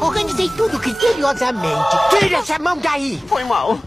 Organizei tudo criteriosamente. Tire essa mão daí! Foi mal.